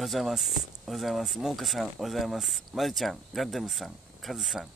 おはようございます。おはようございます。もうかさんおはようございます。まるちゃんガッデムさんカズさんおはよ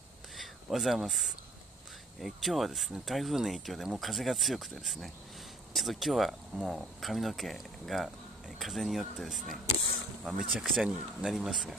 うございます。え今日はですね台風の影響でもう風が強くてですねちょっと今日はもう髪の毛がえ風によってですね、まあ、めちゃくちゃになりますが、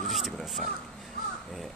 えー、許してください、え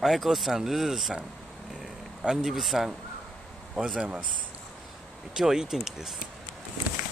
ー、あやこさんルルルさん、えー、アンディビさんおはようございます。今日はいい天気です。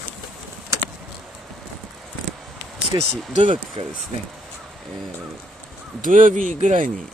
しかし土曜日からですね、えー、土曜日ぐらいに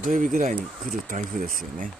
土曜日ぐらいに来る台風ですよね。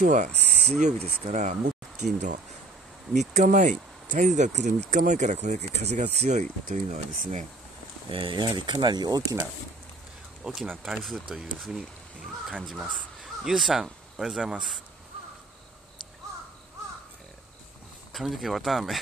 今日は水曜日ですから木金の3日前台風が来る3日前からこれだけ風が強いというのはですね、えー、やはりかなり大きな大きな台風というふうに感じます。ゆうさんおはようございます。髪の毛綿あめ。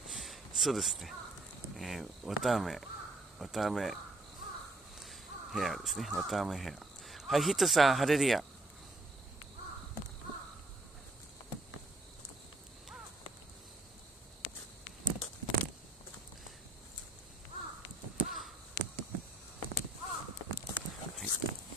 そうですね、えー、綿あめ。綿あめヘアですね。綿あめヘア。はいヒットさんハレリア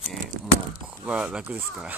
えー、もうここが楽ですから。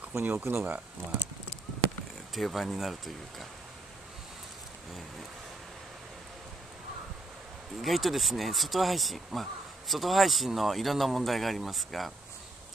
ここに置くのが、まあ、定番になるというか。意外とですね外配信まあ外配信のいろんな問題がありますが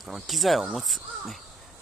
この機材を持つね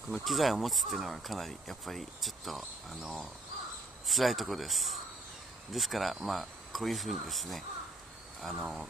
この機材を持つっていうのはかなりやっぱりちょっとあの辛いとこです。ですからまあこういうふうにですねあの、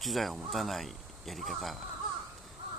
機材を持たないやり方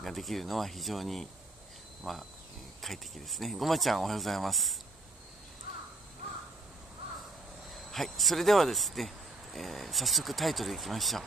ができるのは非常にまあ快適ですね。ごまちゃんおはようございます。はいそれではですねえー、早速タイトルいきましょう、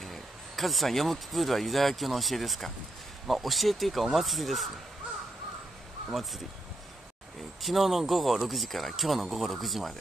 えー、カズさんヨムキプールはユダヤ教の教えですか、まあ、教えというかお祭りですね。お祭り、えー、昨日の午後6時から今日の午後6時まで、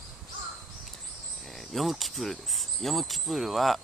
えー、ヨムキプールです。ヨムキプールは、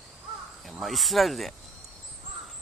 まあ、イスラエルで、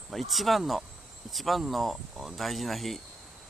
まあ、一番の一番の大事な日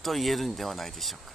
と言えるんではないでしょうか、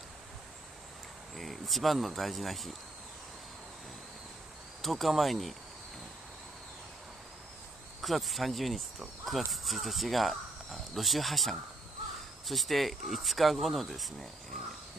えー、一番の大事な日10日前に9月30日と9月1日がロシア破産。そして5日後のですね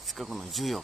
5日後の14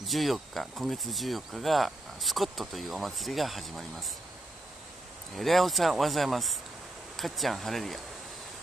日。14日今月14日がスコットというお祭りが始まります。レアオさんおはようございます。かっちゃんハレルヤ。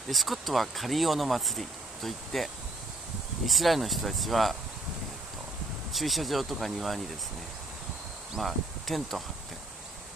でスコットはカリオの祭りといってイスラエルの人たちは、えーと、駐車場とか庭にですねまあテントを張って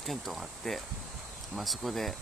テントを張って、まあ、そこで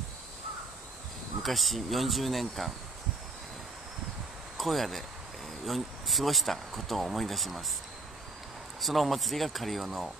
昔40年間荒野でえ過ごしたことを思い出します。そのお祭りがカリオの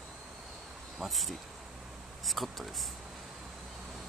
祭りスコットです。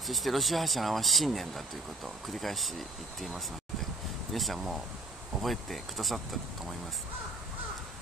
そしてロシア派者は新年だということを繰り返し言っていますので皆さんも覚えてくださったと思います。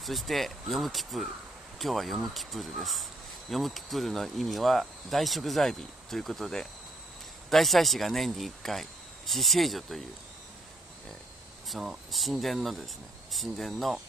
そしてヨムキプール今日はヨムキプールです。ヨムキプールの意味は大食材日ということで大祭司が年に1回死聖女という、えー、その神殿のですね神殿の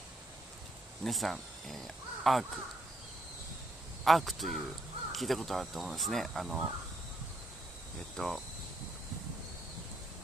皆さん、えー、アークアークという聞いたことあると思うんですね。あのえっと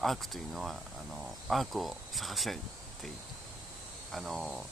アークというのはあのアークを探せっていうあの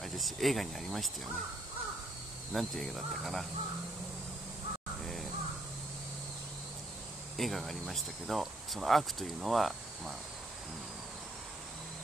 あれです映画にありましたよね。なんていう映画だったかな、えー、映画がありましたけどそのアークというのは、まあ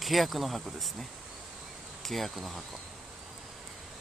うん、契約の箱ですね。契約の箱。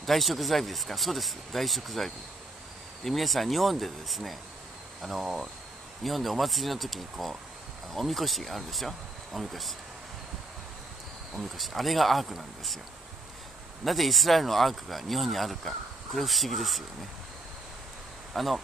大食材日ですか？そうです。大食材日で皆さん日本でですねあの日本でお祭りの時にこうおみこしあるでしょ？おみこし。おみこし。あれがアークなんですよ。なぜイスラエルのアークが日本にあるか。これ不思議ですよね。あの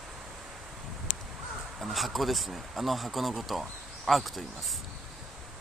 あの箱ですね。あの箱のことをアークと言います。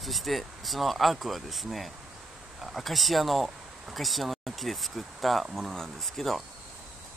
そしてそのアークはですねアカシアのアカシアの木で作ったものなんですけど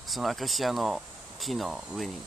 そのアカシアの木の上に、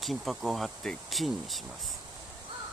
金箔を貼って金にします。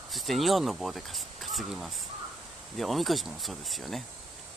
そして2本の棒で担ぎます。でおみこしもそうですよね。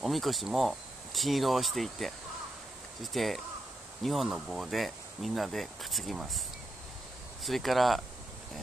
おみこしも金色をしていてそして2本の棒でみんなで担ぎます。それから、え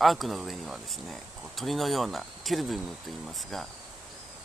ー、アークの上にはですねこう鳥のようなケルビムと言いますが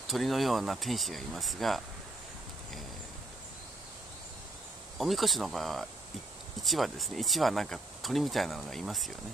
鳥のような天使がいますが、えー、おみこしの場合は1羽ですね。1羽なんか鳥みたいなのがいますよね。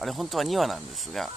あれ本当は2羽なんですが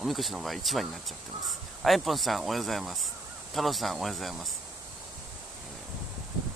おみこしの場合1羽になっちゃってます。あやぽんさんおはようございます。太郎さんおはようございます、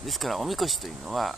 ですからおみこしというのは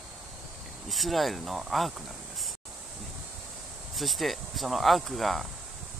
イスラエルのアークなんです、ね、そしてそのアークが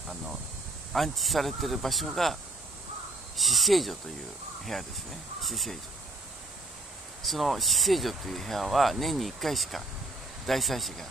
あの安置されている場所が死聖所という部屋ですね。死聖所。その死聖所という部屋は年に1回しか大祭司が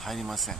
入りません。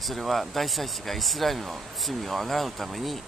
それは大祭司がイスラエルの罪をあがうために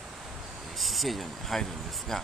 死聖所に入るんですが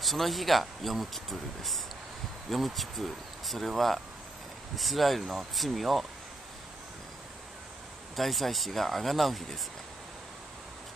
その日がヨムキプールです。ヨムキプールそれはイスラエルの罪を大祭司があがなう日ですが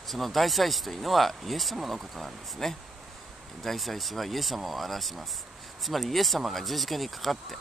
その大祭司というのはイエス様のことなんですね。大祭司はイエス様を表します。つまりイエス様が十字架にかかって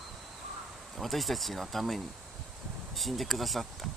私たちのために死んでくださった。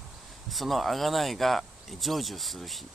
その贖いが成就する日。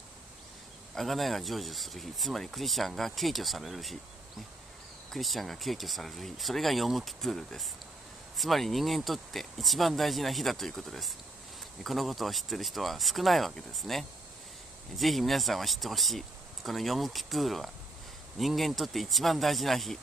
贖いが成就する日。つまりクリスチャンが敬挙される日、クリスチャンが敬挙される日それがヨムキプールです。つまり人間にとって一番大事な日だということです。このことを知ってる人は少ないわけですね。ぜひ皆さんは知ってほしい。このヨムキプールは人間にとって一番大事な日。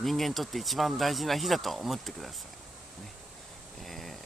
人間にとって一番大事な日だと思ってください、ね。え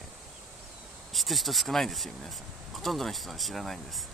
ー、知ってる人少ないんですよ皆さん。ほとんどの人は知らないんです。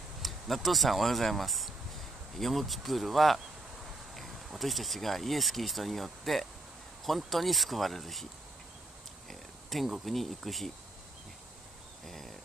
納豆さんおはようございます。ヨムキプールは私たちがイエス・キリストによって本当に救われる日え天国に行く日、え、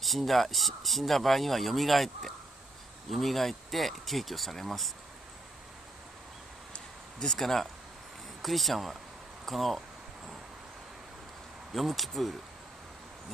死んだ死んだ場合にはよみがえってよみがえって敬挙されます。ですからクリスチャンはこのヨムキプール、ね、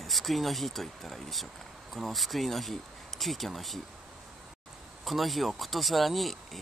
救いの日と言ったらいいでしょうか。この救いの日敬挙の日この日をことさらに、えー、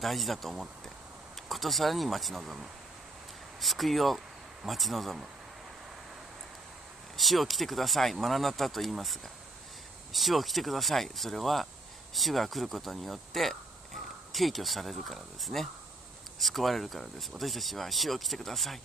大事だと思って。ことさらに待ち望む。救いを待ち望む。主を来てください。マラナタと言いますが。主を来てください。それは主が来ることによって敬挙されるからですね。救われるからです。私たちは主を来てください。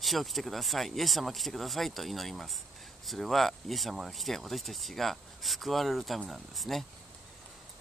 主を来てください。イエス様来てくださいと祈ります。それはイエス様が来て私たちが救われるためなんですね。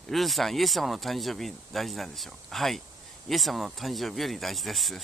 ルーさんイエス様の誕生日大事なんでしょう。はい。イエス様の誕生日より大事です。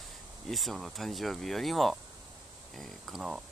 イエス様の誕生日よりも、えー、この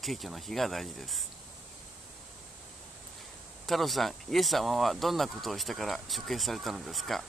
敬挙の日が大事です。太郎さんイエス様はどんなことをしてから処刑されたのですか？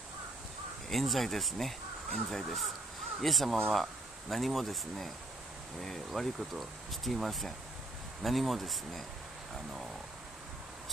冤罪ですね。冤罪です。イエス様は何もですね、えー、悪いことをしていません。何もですねあの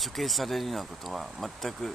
処刑されるようなことは全く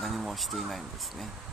何もしていないんですね。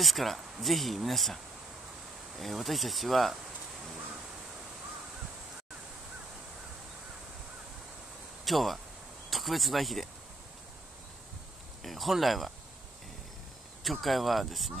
ですからぜひ皆さん、えー、私たちは、えー、今日は特別な日で、えー、本来は、え教会はですね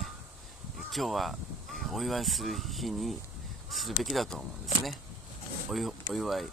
今日は、えお祝いする日にするべきだと思うんですね。お祝い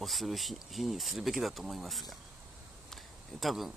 をする日にするべきだと思いますが多分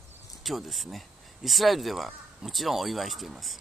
今日ですねイスラエルではもちろんお祝いしています。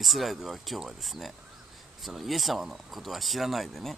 イスラエルでは今日はですねそのイエス様のことは知らないでね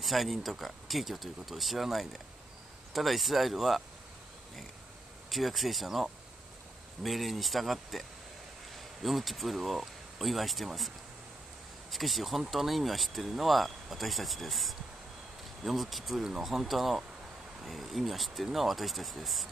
再臨とか敬虚ということを知らないでただイスラエルは、え旧約聖書の命令に従ってヨムキプールをお祝いしています。しかし本当の意味を知っているのは私たちです。ヨムキプールの本当の、え意味を知っているのは私たちです。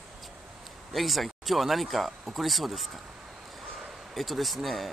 ヤギさん今日は何か起こりそうですか？えっとですね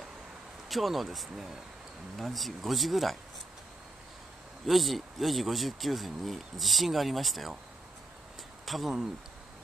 今日のですね何時？5時ぐらい。4時4時59分に地震がありましたよ。多分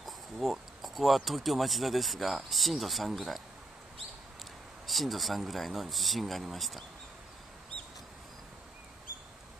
ここここは東京町田ですが震度3ぐらい。震度3ぐらいの地震がありました。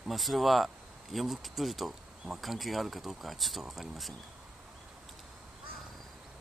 まあそれはヨムキプールと、まあ、関係があるかどうかはちょっと分かりませんが。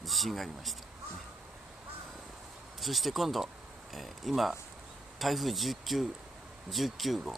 地震がありました、ね、そして今度、えー、今台風19 19号。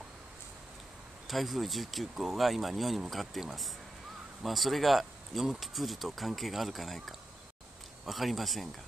台風19号が今日本に向かっています。まあそれがヨムキプールと関係があるかないか分かりませんが。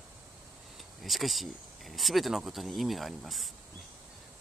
しかし全てのことに意味があります。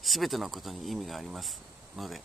全てのことに意味があります。ので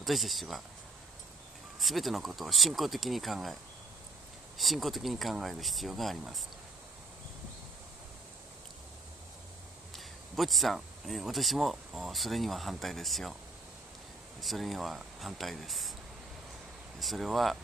私たちは全てのことを信仰的に考え信仰的に考える必要があります。ぼちさん私もそれには反対ですよ。それには反対です。それは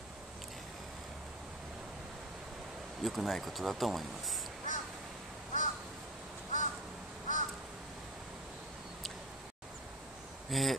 良くないことだと思います。えー、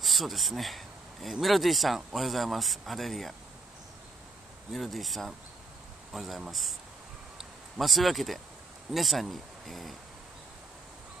そうですね、えー、メロディーさんおはようございます。アレリア。メロディーさんおはようございます。まあそういうわけで皆さんに、え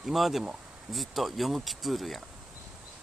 ー、今までもずっとヨムキプールや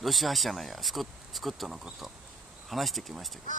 ロシアシャナやスコスコットのこと話してきましたけど、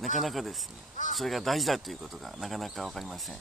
なかなかですね。それが大事だということがなかなか分かりません。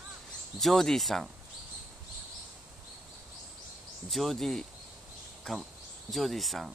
ジョーディーさん。ジョーディかジョーディーさん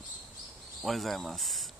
おはようございます。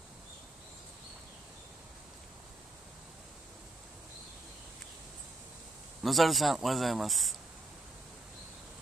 野猿さんおはようございます。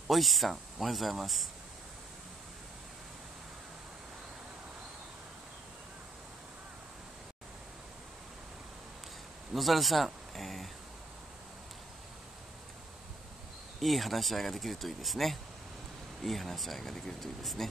おいしさんおはようございます。野猿さん、えー、いい話し合いができるといいですね。いい話し合いができるといいですね。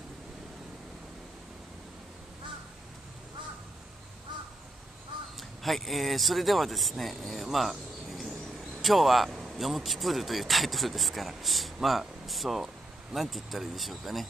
はい、えー、それではですね、えー、まあ、えー、今日は「ヨムキプール」というタイトルですからまあそうなんて言ったらいいでしょうかね。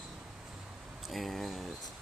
えー、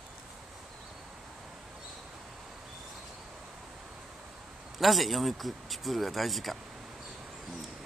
なぜヨムキプールが大事か、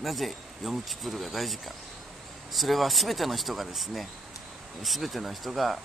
うん、なぜヨムキプルが大事か。それは全ての人がですね全ての人が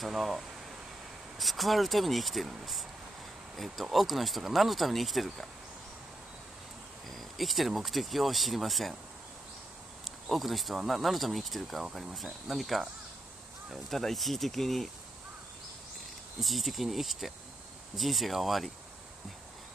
その救われるために生きているんです。えーと、多くの人が何のために生きてるか、えー、生きてる目的を知りません。多くの人は何のために生きてるか分かりません。何か、えー、ただ一時的に一時的に生きて人生が終わり、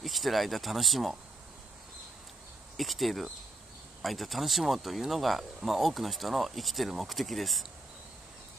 生きてる間楽しもう。生きている間楽しもうというのが、まあ、多くの人の生きてる目的です。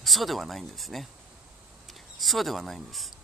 そうではないんですね。そうではないんです。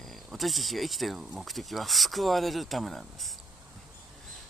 え私たちが生きている目的は救われるためなんです。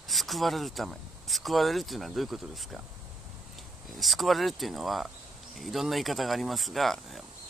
救われるため。救われるというのはどういうことですか？救われるというのはいろんな言い方がありますが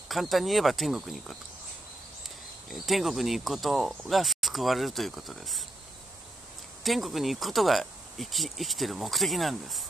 簡単に言えば天国に行くこと。え天国に行くことが救われるということです。天国に行くことが生き生きてる目的なんです。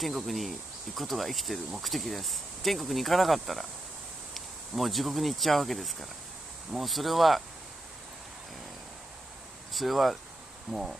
天国に行くことが生きてる目的です。天国に行かなかったらもう地獄に行っちゃうわけですから。もうそれは、えー、それはもう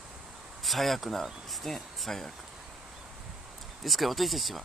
最悪なわけですね。最悪。ですから私たちは、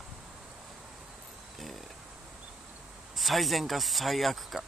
えー、最善か最悪か。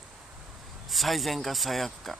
最善か最悪か、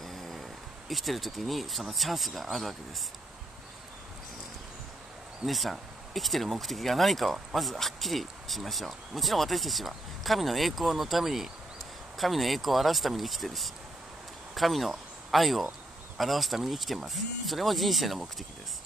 えー、生きてる時にそのチャンスがあるわけです、えー、皆さん生きてる目的が何かをまずはっきりしましょう。もちろん私たちは神の栄光のために神の栄光を表すために生きてるし神の愛を表すために生きてます。それも人生の目的です。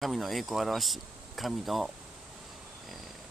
神の栄光を表し神の、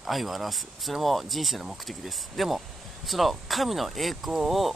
えー、愛を表す。それも人生の目的です。でもその神の栄光を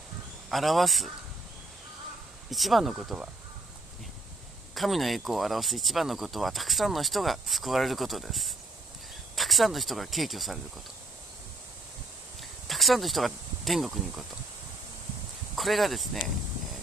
表す一番のことは神の栄光を表す一番のことはたくさんの人が救われることです。たくさんの人が敬挙されること。たくさんの人が天国に行くこと。これがですね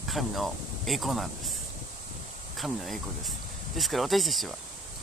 神の栄光なんです。神の栄光です。ですから私たちは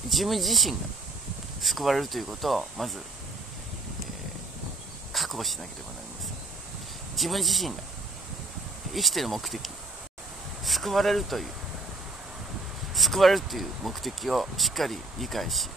自分自身が救われるということをまず、えー、覚悟しなければなりません。自分自身が生きてる目的救われるという救われるという目的をしっかり理解し、え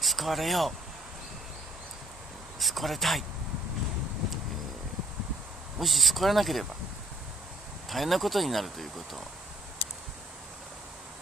ー、救われよう救われたい、えー、もし救われなければ大変なことになるということを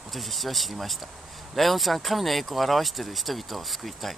私たちは知りました。ライオンさん神の栄光を表している人々を救いたい。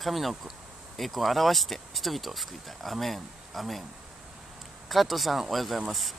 神の栄光を表して人々を救いたい。アメンアメン。カートさんおはようございます。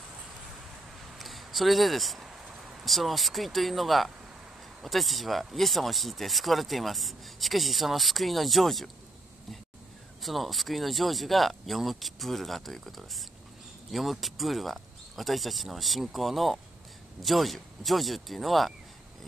それでですねその救いというのが私たちはイエス様を信じて救われています。しかしその救いの成就、ね、その救いの成就がヨムキプールだということです。ヨムキプールは私たちの信仰の成就。成就っていうのは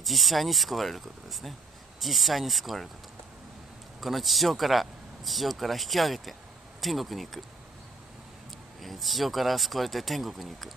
実際に救われることですね。実際に救われること。この地上から地上から引き上げて天国に行く。地上から救われて天国に行く。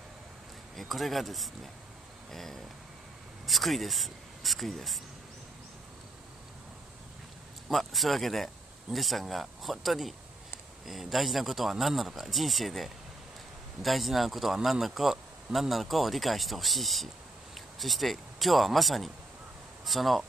これがですね、えー、救いです。救いです。まあそういうわけで皆さんが本当に、えー、大事なことは何なのか人生で大事なことは何なのか何なのかを理解してほしいしそして今日はまさにその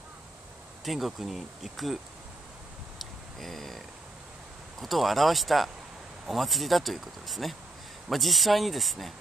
天国に行く、えー、ことを表したお祭りだということですね、まあ、実際にですね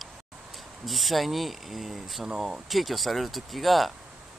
実際に、えー、その敬挙される時が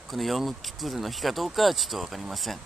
このヨムキプールの日かどうかはちょっと分かりません、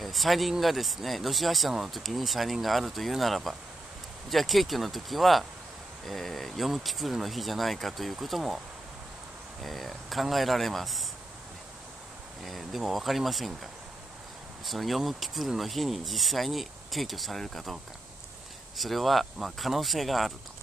えー、再臨がですね。ロシア社の時に再臨があるというならばじゃあ敬挙の時は、えー、ヨムキプールの日じゃないかということも、えー、考えられます、えでも分かりませんがそのヨムキプールの日に実際に敬挙されるかどうか。それはま可能性があると。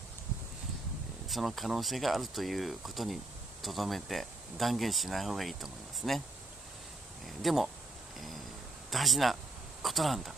その可能性があるということにとどめて断言しない方がいいと思いますね、えでも、えー、大事なことなんだ。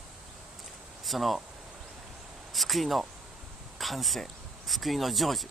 その救いの完成救いの成就。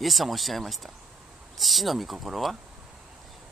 イエス様おっしゃいました。父の御心は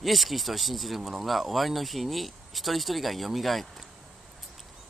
イエス・キリストを信じる者が終わりの日に一人一人がよみがえって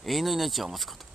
永遠の命を持つこと。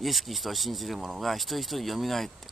イエス・キリストを信じる者が一人一人よみがえって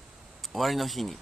終わりの日に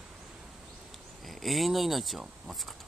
永遠の命を持つこと。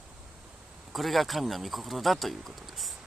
これが神の御心だということです。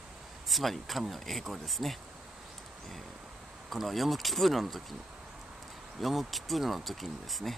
つまり神の栄光ですね、このヨムキプールの時にヨムキプールの時にですね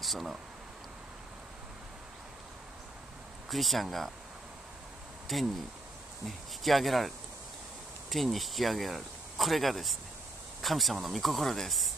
そのクリスチャンが天に、ね、引き上げられる天に引き上げられる。これがですね神様の御心です。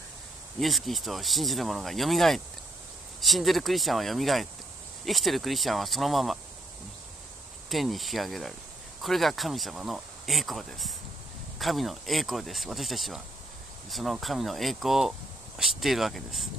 イエス・キリストを信じる者がよみがえって。死んでるクリスチャンはよみがえって。生きてるクリスチャンはそのまま。天に引き上げられる。これが神様の栄光です。神の栄光です。私たちは。その神の栄光を知っているわけです。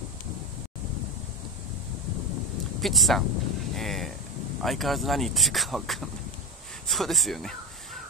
ピッチさん、えー、相変わらず何言ってるか分かんない。そうですよね、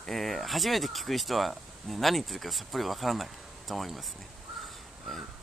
えー、初めて聞く人は、ね、何言ってるかさっぱり分からない。と思いますね、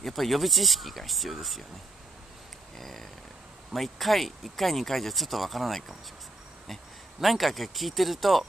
えー、やっぱり予備知識が必要ですよね、えまあ、1回、1回、2回じゃちょっとわからないかもしれません。ね。何回か聞いてると、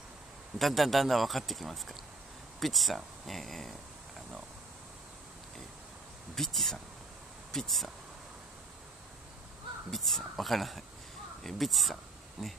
だんだんだんだん分かってきますから。ピッチさん、えー、あの、えー、ビッチさん、ピッチさん、ビッチさん、わからない。えー、ビッチさん、ね。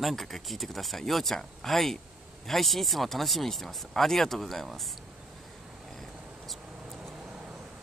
何回か聞いてください。ようちゃん、はい。配信いつも楽しみにしてます。ありがとうございます。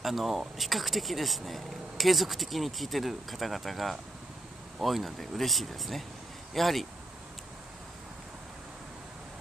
あの比較的ですね継続的に聞いてる方々が多いので嬉しいですねやはり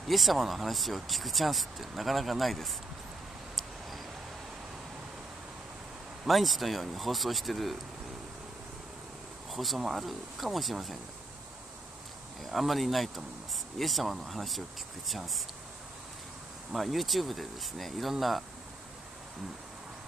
イエス様の話を聞くチャンスってなかなかないです毎日のように放送してる放送もあるかもしれませんがあんまりないと思います。イエス様の話を聞くチャンス。まあ YouTube でですねいろんな、うん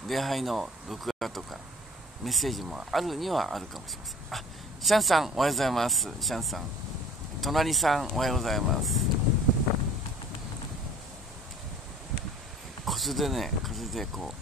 礼拝の録画とかメッセージもあるにはあるかもしれません。あシャンさんおはようございます。シャンさん。隣さんおはようございます。風でね風でこ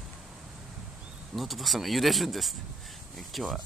うノートパソコンが揺れるんですね。今日は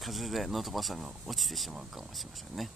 風でノートパソコンが落ちてしまうかもしれませんね。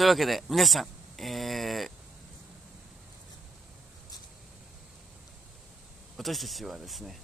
そういうわけで、皆さん、えー、私たちはですね、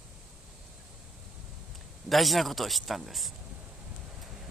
大事なことを知ったんです。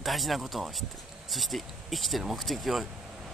大事なことを知ってそして生きてる目的を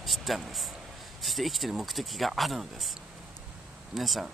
知ったんです。そして生きてる目的があるのです。皆さん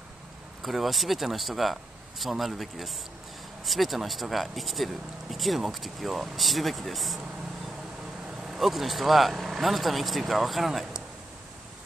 これは全ての人がそうなるべきです。全ての人が生きてる生きる目的を知るべきです。多くの人は何のために生きてるかわからない。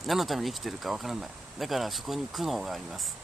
何のために生きてるかわからない。だからそこに苦悩があります。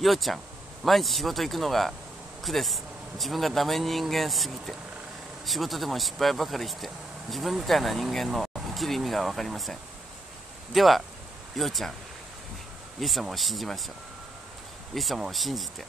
ようちゃん毎日仕事行くのが苦です。自分がダメ人間すぎて。仕事でも失敗ばかりして。自分みたいな人間の生きる意味が分かりません。ではようちゃんイエス様を信じましょう。イエス様を信じて、え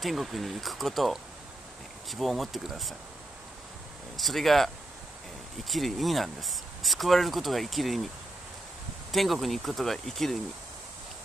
ー、天国に行くことを、え希望を持ってください、えそれが、生きる意味なんです。救われることが生きる意味。天国に行くことが生きる意味。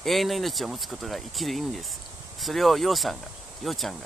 永遠の命を持つことが生きる意味です。それをようさんがようちゃんが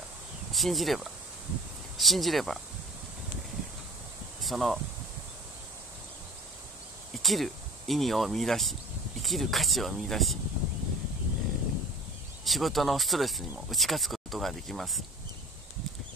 信じれば信じればその生きる意味を見出し生きる価値を見出し、仕事のストレスにも打ち勝つことができます。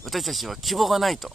私たちは希望がないと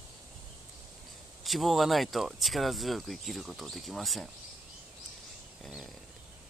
希望がないと力強く生きることできません、えー、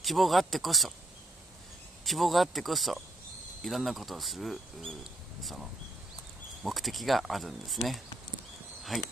希望があってこそ希望があってこそいろんなことをするその目的があるんですね。はい。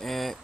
え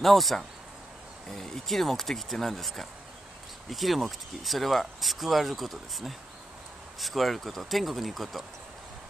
ー、なおさん、えー、生きる目的って何ですか？生きる目的それは救われることですね。救われること天国に行くこと。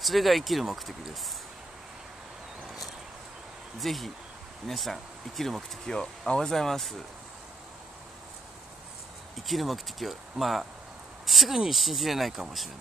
それが生きる目的です。ぜひ皆さん生きる目的をあおはようございます。生きる目的をまあすぐに信じれないかもしれない。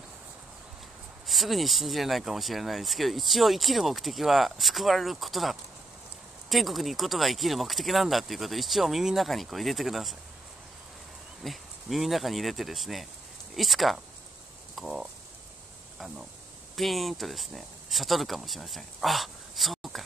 すぐに信じれないかもしれないですけど一応生きる目的は救われることだ。天国に行くことが生きる目的なんだということを一応耳の中にこう入れてください。ね耳の中に入れてですねいつかこうあのピーンとですね悟るかもしれません。あそうか。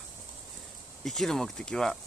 生きる目的は、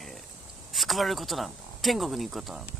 えー、救われることなんだ。天国に行くことなんだ。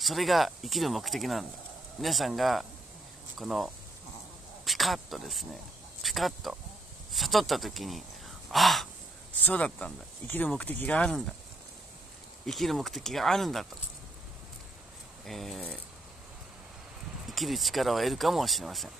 それが生きる目的なんだ。皆さんがこのピカッとですねピカッと悟った時にあそうだったんだ。生きる目的があるんだ。生きる目的があるんだと、えー、生きる力を得るかもしれません。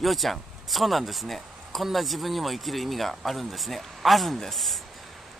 ようちゃんそうなんですね。こんな自分にも生きる意味があるんですね。あるんです。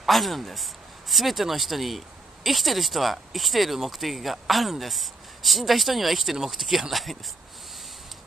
あるんです。全ての人に生きてる人は生きている目的があるんです。死んだ人には生きてる目的はないんです。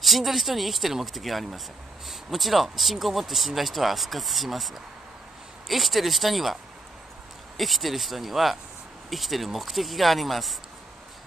死んでる人に生きてる目的はありません。もちろん信仰を持って死んだ人は復活しますが生きてる人には生きてる人には生きてる目的があります。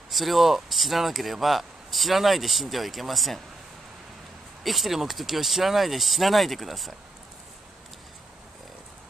それを知らなければ知らないで死んではいけません。生きてる目的を知らないで死なないでください。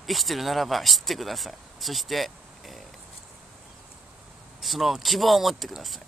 生きてるならば知ってください。そして、え、その希望を持ってください、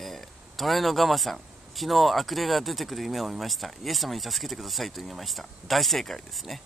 えー、隣のガマさん昨日悪霊が出てくる夢を見ました。イエス様に助けてくださいと言いました。大正解ですね。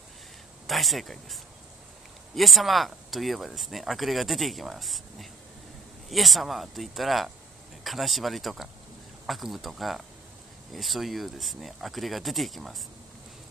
大正解です。イエス様と言えばですね悪霊が出ていきます、ね、イエス様と言ったら金縛りとか悪夢とかそういうですね悪霊が出ていきます。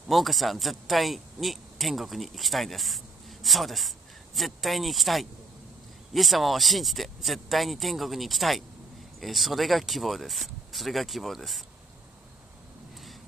桃花さん絶対に天国に行きたいです。そうです。絶対に行きたい。イエス様を信じて絶対に天国に行きたい。それが希望です。それが希望です。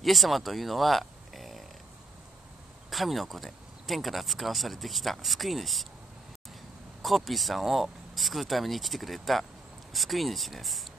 イエス様というのは、えー、神の子で天から使わされてきた救い主。コーピーさんを救うために来てくれた救い主です。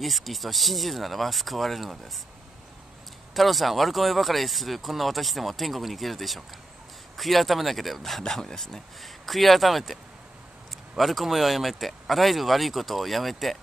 イエス・キリストを信じるならば救われるのです。太郎さん悪コメばかりするこんな私でも天国に行けるでしょうか？悔い改めなければダメですね。悔い改めて悪コメをやめてあらゆる悪いことをやめて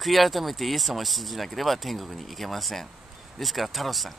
悔い改めてイエス様を信じなければ天国に行けません。ですから太郎さん、ね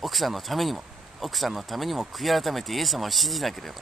奥さんのためにも奥さんのためにも悔い改めてイエス様を信じなければ、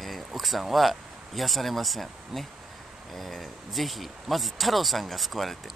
えー、奥さんは癒されませんね。えー、ぜひまず太郎さんが救われて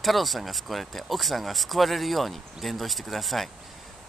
太郎さんが救われて奥さんが救われるように伝道してください。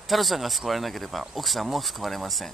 太郎さんが救われなければ奥さんも救われません。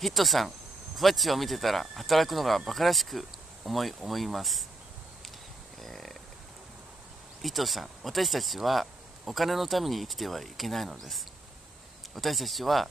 ヒットさんふわっちを見てたら働くのが馬鹿らしく思い思います、えー、伊藤さん私たちはお金のために生きてはいけないのです。私たちは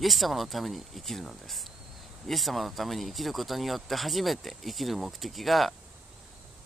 イエス様のために生きるのですイエス様のために生きることによって初めて生きる目的が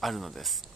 あるのです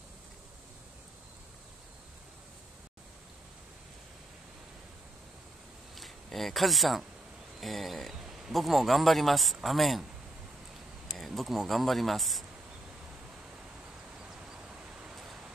えー、カズさん、えー、僕も頑張ります。アメン。えー、僕も頑張ります。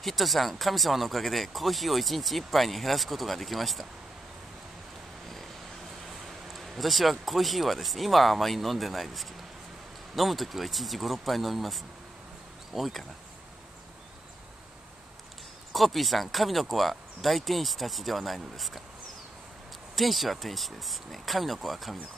ヒットさん、神様のおかげでコーヒーを1日1杯に減らすことができました。私はコーヒーはですね、今はあまり飲んでないですけど、飲むときは1日5、6杯飲みます、ね。多いかな。コーピーさん、神の子は大天使たちではないのですか？天使は天使ですね。神の子は神の子。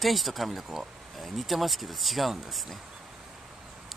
天使と神の子、えー、似てますけど違うんですね。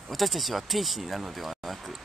私たちは天使になるのではなく、えー、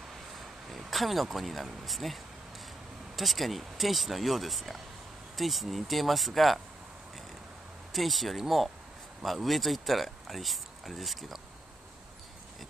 神の子になるんですね。確かに天使のようですが、天使に似ていますが、天使よりも、まあ、上と言ったらあれあれですけど、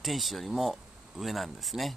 天使よりも上なんですね。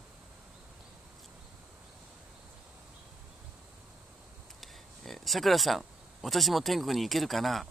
さくらさん、私も天国に行けるかな？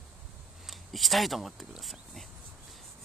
行きたいと思ってくださいね。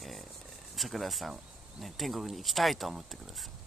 えー、桜さん、ね、天国に行きたいと思ってください。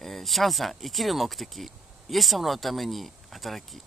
えー、シャンさん、生きる目的、イエス様のために働き、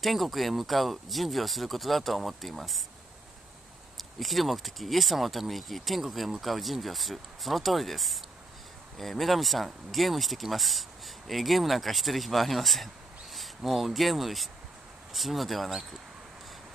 天国へ向かう準備をすることだと思っています。生きる目的、イエス様のために生き、天国へ向かう準備をする。その通りです。えー、女神さん、ゲームしてきます。えー、ゲームなんかしてる暇ありません。もうゲームするのではなく、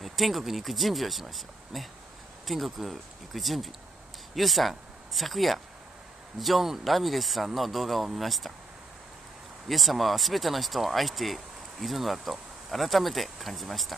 え、天国に行く準備をしましょう。ね。天国行く準備。ゆうさん、昨夜、ジョン・ラミレスさんの動画を見ました。イエス様は全ての人を愛しているのだと改めて感じました。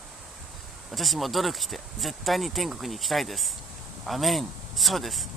私も努力して絶対に天国に行きたいです。アメン。そうです。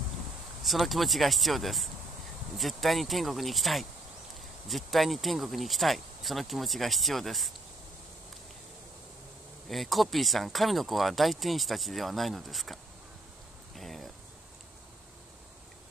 その気持ちが必要です。絶対に天国に行きたい絶対に天国に行きたいその気持ちが必要です、えー、コピーさん神の子は大天使たちではないのですか、え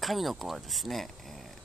ー、神の子はですね、え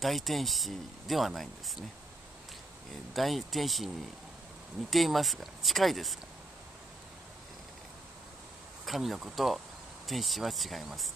ー、大天使ではないんですね、大天使に似ていますが近いですが、神の子と天使は違います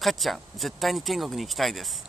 かっちゃん、絶対に天国に行きたいです。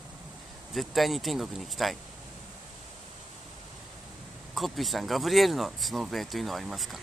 絶対に天国に行きたい。コッピーさん、ガブリエルのスノーベイというのはありますか？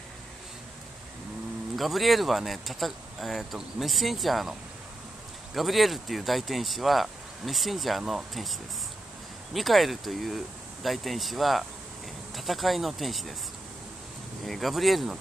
うんガブリエルはね、たたえーと、メッセンジャーの、ガブリエルっていう大天使はメッセンジャーの天使です。ミカエルという大天使は、戦いの天使です。ガブリエルの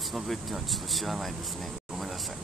スノーベイっていうのはちょっと知らないですね。ごめんなさい。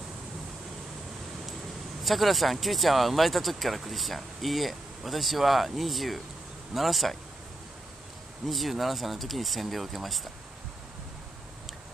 さくらさん、キュちゃんは生まれた時からクリスチャン。いいえ、私は27歳。27歳の時に洗礼を受けました。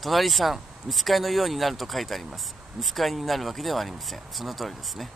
隣さん、見つかりのようになると書いてあります。見つかりになるわけではありません。その通りですね。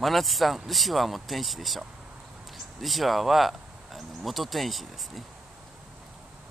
真夏さん、ルシファーも天使でしょ。ルシファーはあの元天使ですね。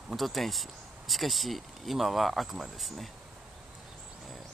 元天使。しかし、今は悪魔ですね。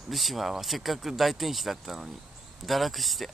えルシファーはせっかく大天使だったのに、堕落して、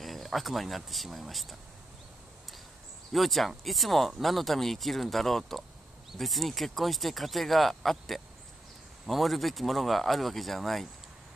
えー、悪魔になってしまいましたようちゃんいつも何のために生きるんだろうと別に結婚して家庭があって守るべきものがあるわけじゃない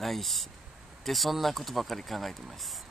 ないしでそんなことばかり考えてます。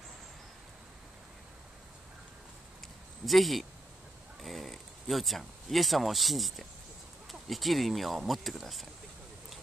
ぜひ、えー、ようちゃんイエス様を信じて生きる意味を持ってくださ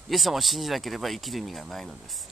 い。イエス様を信じなければ生きる意味がないのです。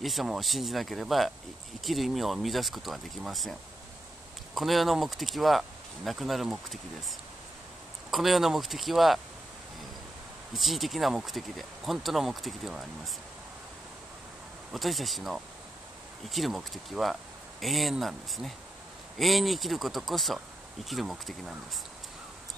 イエス様を信じなければ生きる意味を見出すことはできません。この世の目的はなくなる目的です。この世の目的は、えー、一時的な目的で本当の目的ではありません。私たちの生きる目的は永遠なんですね。永遠に生きることこそ生きる目的なんです。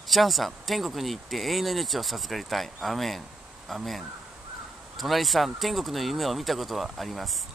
シャンさん天国に行って永遠の命を授かりたい。アメン。アメン。隣さん天国の夢を見たことはあります。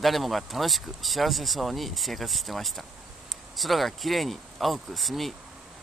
誰もが楽しく幸せそうに生活してました。空がきれいに青く澄み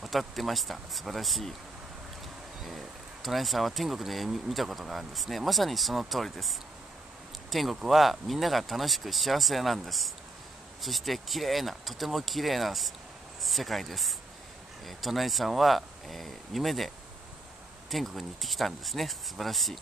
渡ってました。素晴らしい、えー、隣さんは天国で見たことがあるんですね。まさにその通りです。天国はみんなが楽しく幸せなんです。そして綺麗なとても綺麗な世界です、えー、隣さんは、えー、夢で天国に行ってきたんですね。素晴らしい。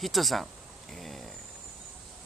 ヒットさん、え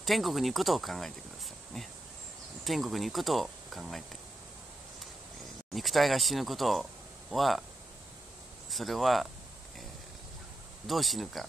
ー、天国に行くことを考えてくださいね。天国に行くことを考えて、えー、肉体が死ぬことはそれは、えー、どう死ぬか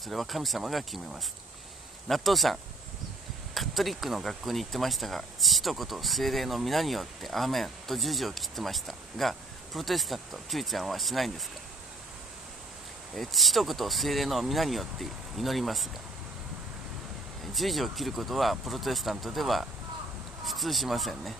それは神様が決めます。納豆さんカトリックの学校に行ってましたが父と子と精霊の皆によってアーメンと十字を切ってました。がプロテスタント Q ちゃんはしないんですか？え父と子と精霊の皆によって祈りますが十字を切ることはプロテスタントでは普通しませんね。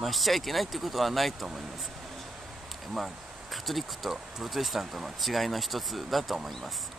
まあしちゃいけないっていうことはないと思います。まあカトリックとプロテスタントの違いの一つだと思います。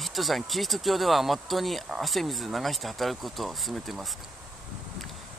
ヒットさん、キリスト教ではまっとうに汗水流して働くことを進めてますか？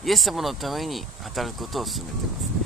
イエス様のために働くことを進めてますね。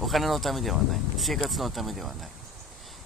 お金のためではない。生活のためではない。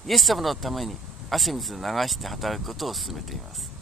イエス様のために汗水流して働くことを進めています。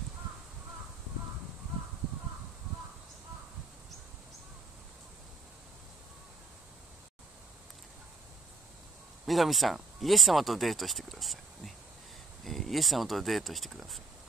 三上さん、イエス様とデートしてください。ね、イエス様とデートしてください。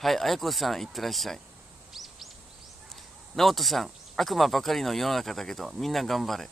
はい、あやこさん、いってらっしゃい。直人さん、悪魔ばかりの世の中だけど、みんな頑張れ。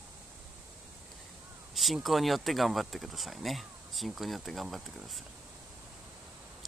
信仰によって頑張ってくださいね。信仰によって頑張ってください。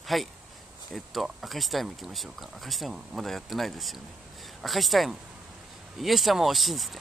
はい。えっと、明石タイム行きましょうか。明石タイムまだやってないですよね。明石タイム。イエス様を信じて、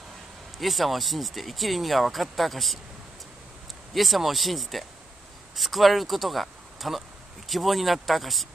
イエス様を信じて生きる意味が分かった証。イエス様を信じて、救われることが希望になった証。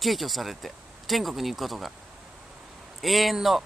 敬挙されて天国に行くことが永遠の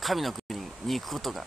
神の国に行くことが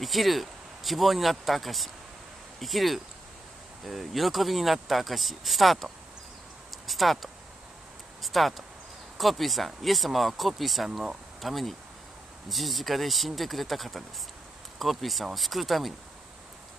生きる希望になった証生きる、え、喜びになった証スタート。スタート。スタート。コーピーさんイエス様はコーピーさんのために十字架で死んでくれた方です。コーピーさんを救うために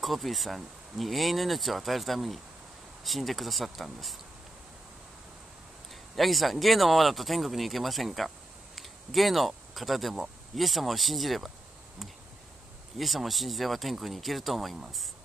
コーピーさんに永遠の命を与えるために死んでくださったんです。ヤギさん、ゲイのままだと天国に行けませんか？ゲイの方でもイエス様を信じれば、イエス様を信じれば天国に行けると思います。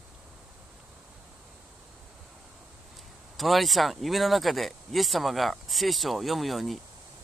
隣さん、夢の中でイエス様が聖書を読むように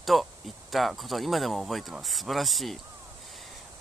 と言ったことを今でも覚えてます。素晴らしい。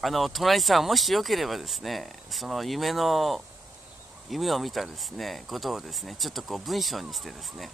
あの、隣さん、もしよければですね、その夢の、夢を見たですね、ことをですね、ちょっとこう文章にしてですね、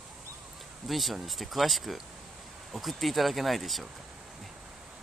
文章にして詳しく送っていただけないでしょうか、ね、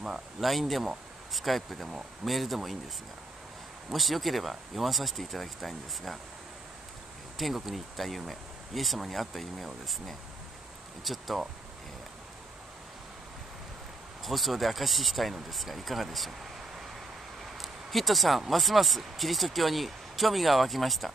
まあ LINE でもスカイプでもメールでもいいんですがもしよければ読まさせていただきたいんですが天国に行った夢イエス様に会った夢をですねちょっと、えー、放送で明かししたいのですがいかがでしょうヒットさんますますキリスト教に興味が湧きました。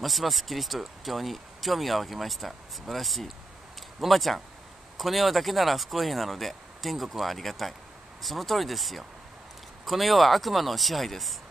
ますますキリスト教に興味が湧きました。素晴らしい。ごまちゃんこの世だけなら不公平なので天国はありがたい。その通りですよ。この世は悪魔の支配です。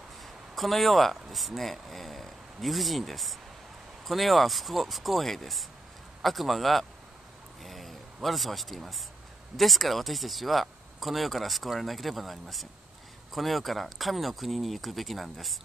この世はですね、えー、理不尽です。この世は不公平です。悪魔が、えー、悪さをしています。ですから私たちはこの世から救われなければなりません。この世から神の国に行くべきなんです。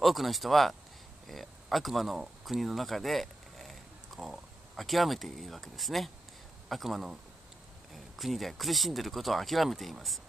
多くの人は、えー、悪魔の国の中でこう諦めているわけですね。悪魔の国で苦しんでいることを諦めています。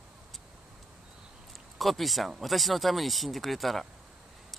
コピーさん私のために死んでくれたら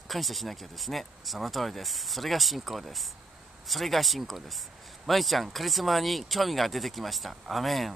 感謝しなきゃですね。その通りです。それが信仰です。それが信仰です。まゆちゃんカリスマに興味が出てきました。アメン。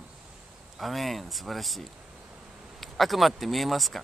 アメン。素晴らしい。悪魔って見えますか？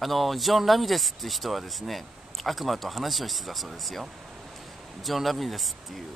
あのジョン・ラミレスっていう人はですね悪魔と話をしてたそうですよ。ジョン・ラミレスっていう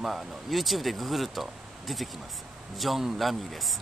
まあ、あの YouTube でググると出てきます。ジョン・ラミレス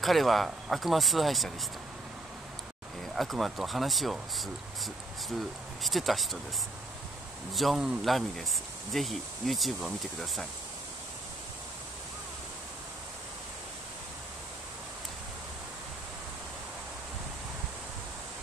彼は悪魔崇拝者でした、えー、悪魔と話をするしてた人です。ジョン・ラミレスぜひ YouTube を見てください。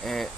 え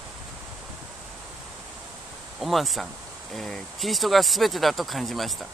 ー、オマンさん、えー、キリストが全てだと感じました。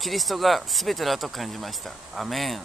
キリストが全てだと感じました。アメン。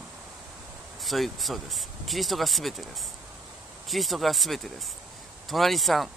そういうそうです。キリストが全てです。キリストが全てです。隣さん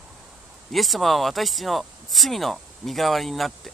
イエス様は私の罪の身代わりになって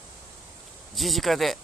十字架で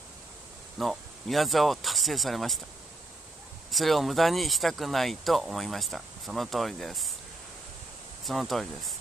の御業を達成されました。それを無駄にしたくないと思いました。その通りです。その通りです。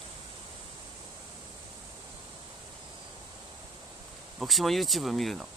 牧師も YouTube 見るの、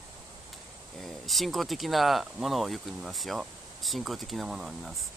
えー、信仰的なものをよく見ますよ。信仰的なものを見ます。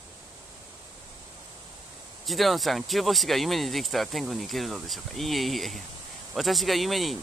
ジデロンさん旧牧師が夢にできたら天国に行けるのでしょうか？いいえいいえ。私が夢に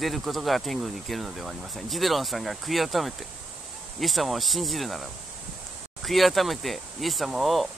出ることが天国に行けるのではありません。ジデロンさんが悔い改めてイエス様を信じるならば悔い改めてイエス様を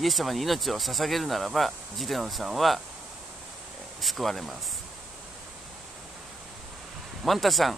イエス様に命を捧げるならばジデロンさんは救われます。マンタさん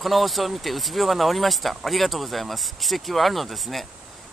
この放送を見てうつ病が治りました。ありがとうございます。奇跡はあるのですね。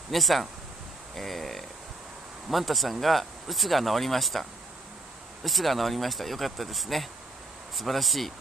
皆さん、えー、マンタさんがうつが治りました。うつが治りました。よかったですね。素晴らしい。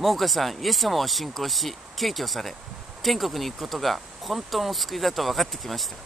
桃花さんイエス様を信仰し敬挙され天国に行くことが本当の救いだと分かってきました。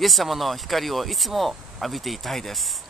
イエス様の光をいつも浴びていたいです。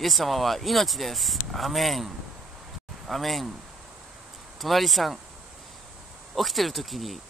イエス様は命です。アメン。アメン。隣さん。起きてる時に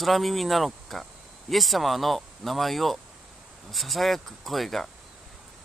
空耳なのかイエス様の名前をささやく声が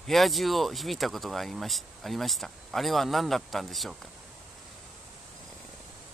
部屋中を響いたことがありましありました。あれは何だったんでしょうか、え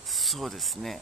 ー、そうですね。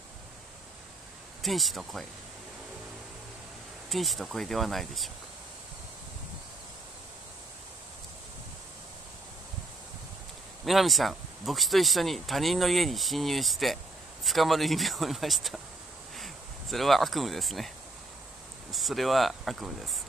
天使の声。天使の声ではないでしょうか。女神さん。牧師と一緒に他人の家に侵入して捕まる夢を見ました。それは悪夢ですね。それは悪夢です、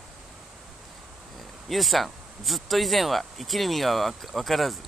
ゆうさんずっと以前は生きる意味が分からず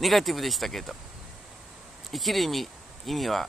ネガティブでしたけど生きる意味意味は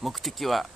目的は、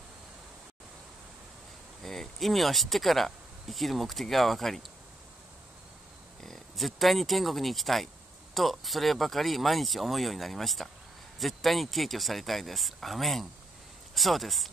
えー、意味を知ってから生きる目的が分かり、えー、絶対に天国に行きたいとそればかり毎日思うようになりました。絶対に敬挙されたいです。アメン。そうです、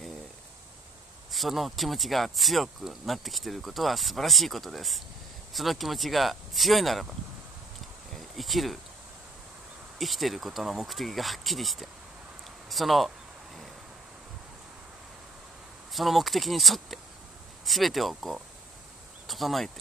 えー、その気持ちが強くなってきていることは素晴らしいことです。その気持ちが強いならば、えー、生きる生きていることの目的がはっきりしてその、えー、その目的に沿って全てをこう整えて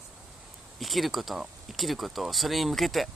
生きることの生きることをそれに向けて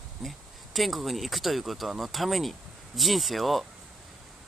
天国に行くということのために人生を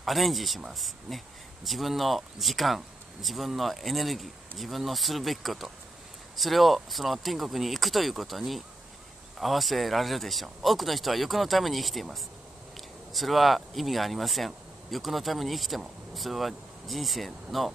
アレンジしますね。自分の時間自分のエネルギー自分のするべきこと。それをその天国に行くということに合わせられるでしょう。多くの人は欲のために生きています。それは意味がありません。欲のために生きてもそれは人生の、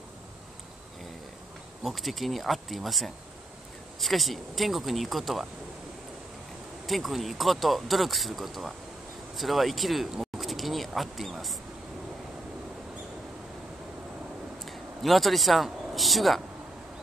えー、目的に合っていません。しかし天国に行くことは天国に行こうと努力することはそれは生きる目的に合っています。鶏さん主が、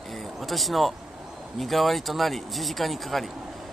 えー、私の身代わりとなり十字架にかかり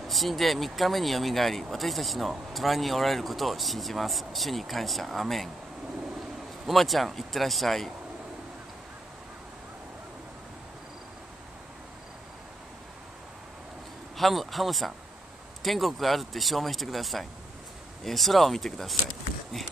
死んで3日目によみがえり私たちの隣におられることを信じます。主に感謝アメン。ごまちゃんいってらっしゃい。ハムハムさん。天国があるって証明してください、えー、空を見てください、ね、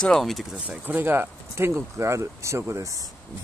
空を見てください。これが天国がある証拠です、ね、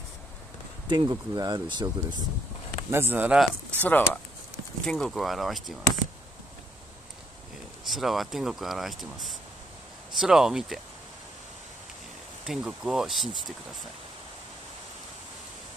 天国がある証拠です。なぜなら空は天国を表しています、えー、空は天国を表しています。空を見て、えー、天国を信じてください。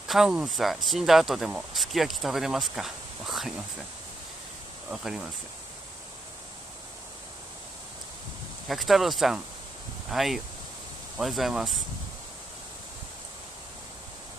カンフンさ死んだ後でもすき焼き食べれますか？わかりません。わかりません。百太郎さん。はい。おはようございます。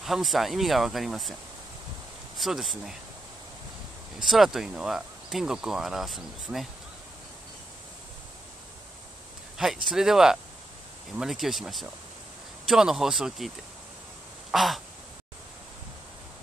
ハムさん意味が分かりません。そうですね。空というのは天国を表すんですね。はい。それでは丸きをしましょう。今日の放送を聞いて。あ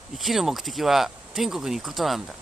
生きる目的は天国に行くことなんだ。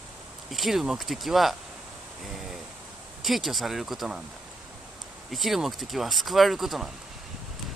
生きる目的は、えー、敬虚されることなんだ。生きる目的は救われることなんだ。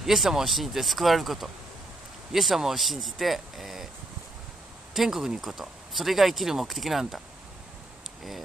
イエス様を信じて救われること。イエス様を信じて、えー、天国に行くこと。それが生きる目的なんだ、え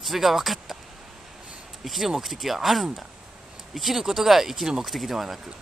ー、それが分かった。生きる目的があるんだ。生きることが生きる目的ではなく、えー、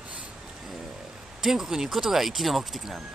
天国に行くことが生きる目的なんだ。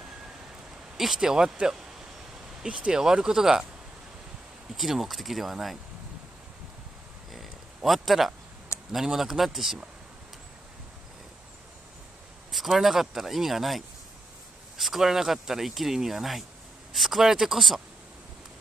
生きて終わって生きて終わることが生きる目的ではない、えー、終わったら何もなくなってしまう、救われなかったら意味がない。救われなかったら生きる意味がない。救われてこそ。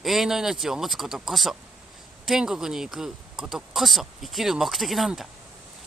永遠の命を持つことこそ。天国に行くことこそ。生きる目的なんだ。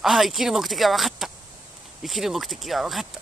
ああ生きる目的が分かった。生きる目的が分かった。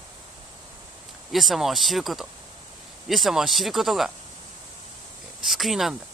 イエス様を知ること。イエス様を知ることが救いなんだ。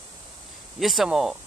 イエス様を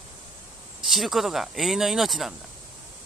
知ることが永遠の命なんだ。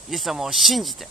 イエス様を信じて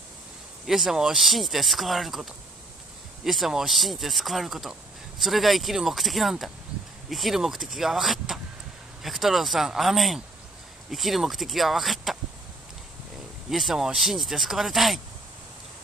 イエス様を信じて救われることイエス様を信じて救われることそれが生きる目的なんだ。生きる目的が分かった。百太郎さんアーメン。生きる目的が分かった。イエス様を信じて救われたい。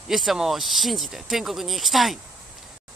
イエス様を信じて天国に行きたい。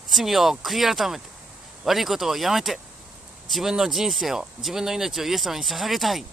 罪を悔い改めて悪いことをやめて自分の人生を自分の命をイエス様に捧げたい。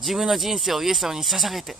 自分の人生をイエス様に捧げて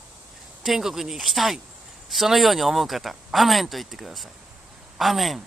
天国に行きたい。そのように思う方アメンと言ってください。アメン。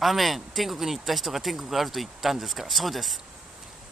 アメン。天国に行った人が天国があると言ったんですからそうです。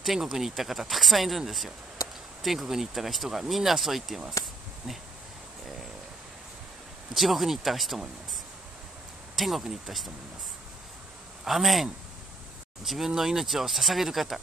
天国に行った方たくさんいるんですよ。天国に行った人がみんなそう言っています。ね、えー、地獄に行った人もいます。天国に行った人もいます。アメン。自分の命を捧げる方、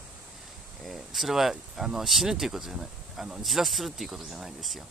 えー、それはあの死ぬということじゃない。あの自殺するっていうことじゃないですよ。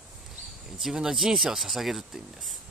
自分の人生を捧げるって意味です。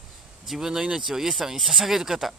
自分の命をイエス様に捧げる方。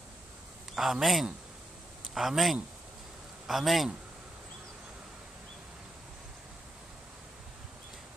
アメン。アメン。アメン。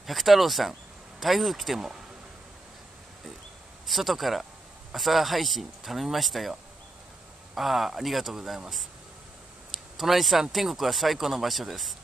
百太郎さん台風来ても外から朝配信頼みましたよ。ああありがとうございます。隣さん天国は最高の場所です。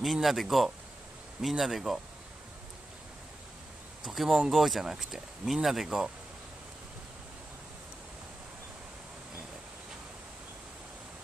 みんなで GO みんなで GO ポケモン GO じゃなくてみんなで GO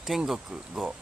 天国 GO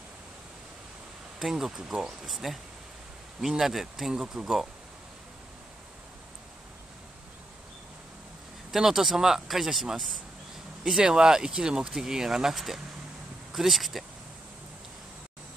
天国 GO ですね。みんなで天国 GO 天のお父様感謝します。以前は生きる目的がなくて苦しくて。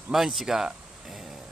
毎日が、え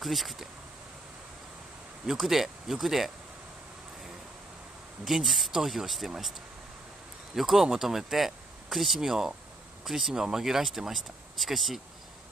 ー、苦しくて。欲で欲で、現実逃避をしていました。欲を求めて苦しみを苦しみを紛らわしてました。しかし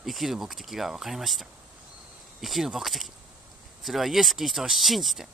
生きる目的が分かりました。生きる目的。それはイエス・キリストを信じて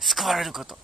救われること。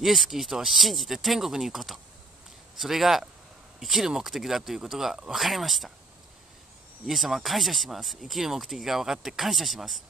イエス・キリストを信じて天国に行くこと。それが生きる目的だということが分かりました。イエス様感謝します。生きる目的が分かって感謝します。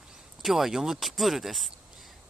今日はヨムキプールです、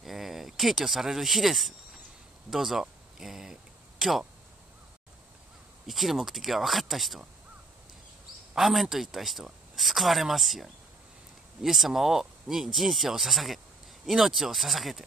えー、敬虚される日です。どうぞ、えー、今日生きる目的が分かった人はアーメンと言った人は救われますように。イエス様をに人生を捧げ命を捧げて、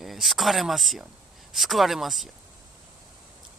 えー、救われますように。救われますよ、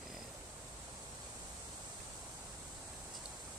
え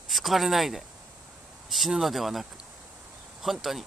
ー、救われないで死ぬのではなく本当に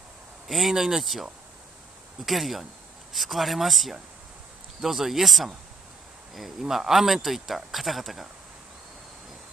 永遠の命を受けるように救われますように。どうぞイエス様、え、今アーメンといった方々が、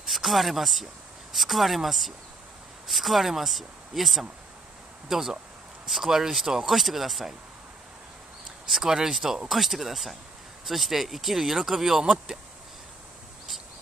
救われますよ救われますよ救われますよイエス様。どうぞ救われる人を起こしてください。救われる人を起こしてください。そして生きる喜びを持って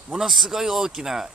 ものすごい大きな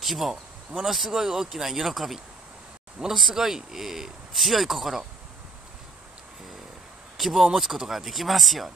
希望ものすごい大きな喜びものすごい、えー、強い心、えー、希望を持つことができますように、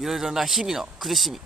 いろいろな日々の苦しみ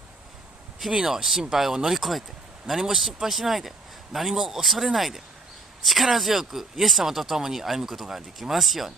日々の心配を乗り越えて何も心配しないで何も恐れないで力強くイエス様と共に歩むことができますように。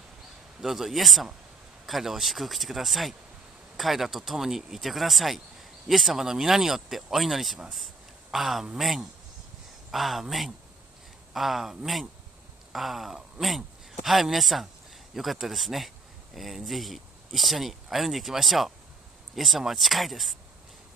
どうぞイエス様彼らを祝福してください。彼らと共にいてください。イエス様の皆によってお祈りします。アーメン。アーメン。アーメン。アーメン。はい皆さんよかったですね、えー、ぜひ一緒に歩んでいきましょう。イエス様は近いです。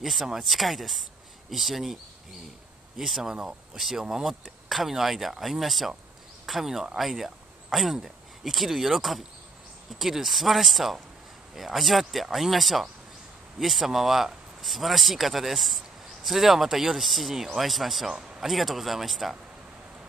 イエス様は近いです。一緒に、イエス様の教えを守って神の愛で歩みましょう。神の愛で歩んで生きる喜び生きる素晴らしさを、味わって歩みましょう。イエス様は素晴らしい方です。それではまた夜7時にお会いしましょう。ありがとうございました。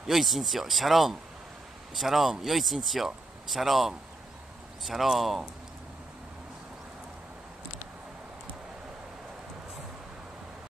良い一日を。シャローム。シャローム。良い一日を。シャローム。シャローム。